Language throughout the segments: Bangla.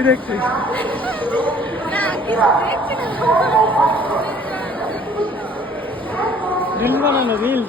দেখছিস? না কিছু দেখছি না। রিল বানানো রিল?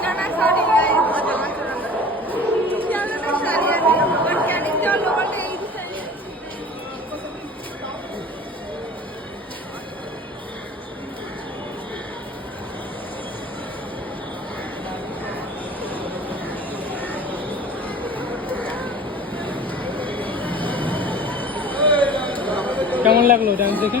কেমন লাগল ডান্স দেখে?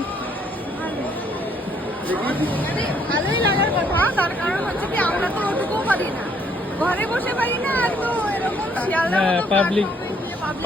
ভালোই লাগার কথা তার কারণ হচ্ছে কি আমরা তো ওটুকুও পারি না। ঘরে বসে পারি না আর তো এরকম শিয়ালদা পাবলিক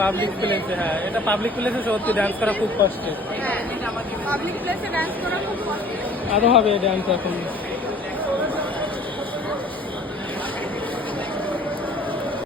পাবলিক প্লেসে হ্যাঁ এটা পাবলিক প্লেসে সত্যি ডান্স করা খুব কষ্টের। হ্যাঁ পাবলিক প্লেসে ডান্স করা খুব কষ্ট আরও হবে ডান্স এখন।